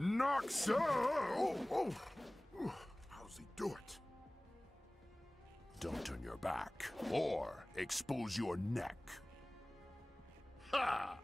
Noxus! Oh, oh. How's he do it? Don't turn your back, or expose your neck. Ha!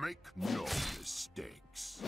Make no mistakes.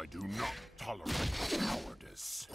I do not tolerate cowardice.